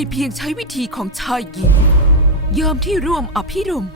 มีเพียงใช้วิธีของชายหญิง ยอมที่ร่วมอภิรม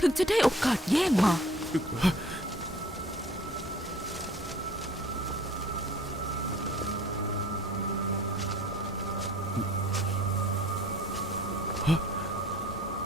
ถึงจะได้โอกาสแย่งมา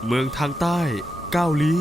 เมืองทางใต้เก้าลี้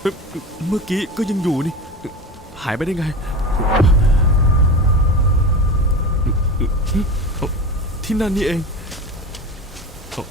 เอ่อเมื่อกี้ก็ยังอยู่นี่ หายไปได้ไง ที่นั่นนี่เองโอ้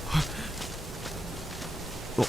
โอ้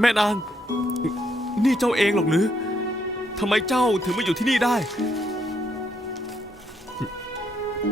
แม่นาง นี่เจ้าเองหรอกหรือทำไมเจ้าถึงมาอยู่ที่นี่ได้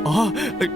อ๋อเอ่อ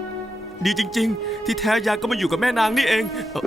ดีจริง ๆ ที่แท้ยาก็มาอยู่กับแม่นางนี่เองเอ่อ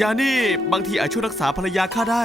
ยานี่บางทีอาจช่วยรักษาภรรยาข้าได้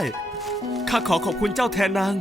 ข้าขอขอบคุณเจ้าแทนนาง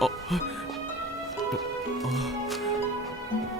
อ๋อ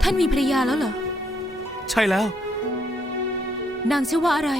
ท่านมีภรรยาแล้วเหรอ ใช่แล้ว นางชื่อว่าอะไร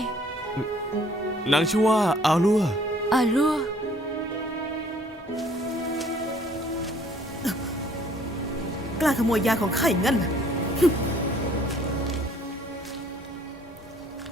นางชื่อว่าอาลัวอาลัวกล้าขโมยยาของข้าอย่างนั้นเหรอ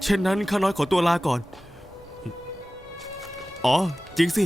เช่นนั้นข้าน้อยขอตัวลาก่อน อ๋อ จริงสิ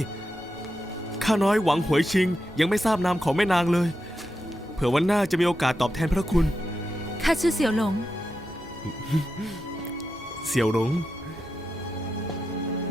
ข้าน้อยหวังหวยชิง ยังไม่ทราบนามของแม่นางเลย เผื่อวันหน้าจะมีโอกาสตอบแทนพระคุณ ข้าชื่อเสี่ยวหลง เสี่ยวหลง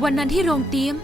วันนั้นที่โรงเตรียม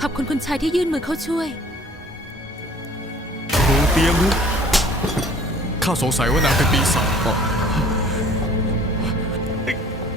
ขอบคุณคุณชายที่ยื่นมือเข้าช่วย โรงเตรียมหรือข้าสงสัยว่านางเป็นปีศาจ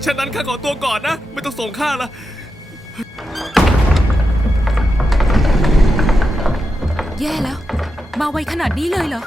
ฉะนั้นข้าขอตัวก่อนนะ ไม่ต้องส่งข้าละ แย่แล้ว มาไวขนาดนี้เลยเหรอ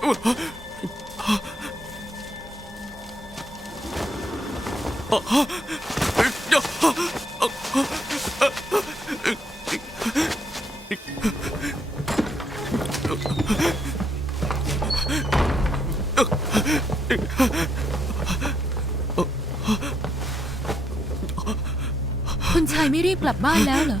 คุณชายไม่รีบกลับบ้านแล้วเหรอ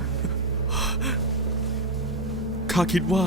ข้าคิดว่า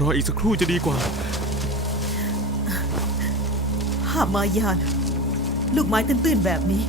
รออีกสักครู่จะดีกว่าห้ามายานะ ลูกไม้ตื้นๆแบบนี้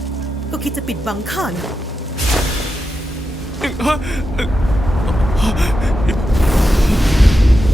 ก็คิดจะปิดบังข้าเลย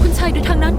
คุณชายดูทางนั้น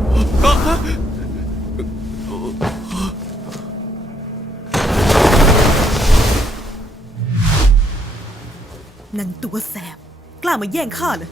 นางตัวแสบ กล้ามาแย่งข้าเลย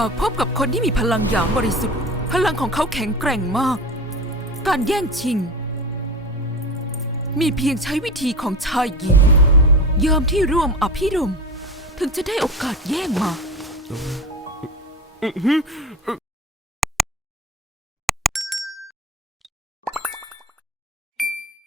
ากพบกับคนที่มีพลังอย่างบริสุทธิ์ พลังของเขาแข็งแกร่งมาก การแย่งชิง มีเพียงใช้วิธีของชายหญิง ยอมที่ร่วมอภิรม ถึงจะได้โอกาสแย่งมา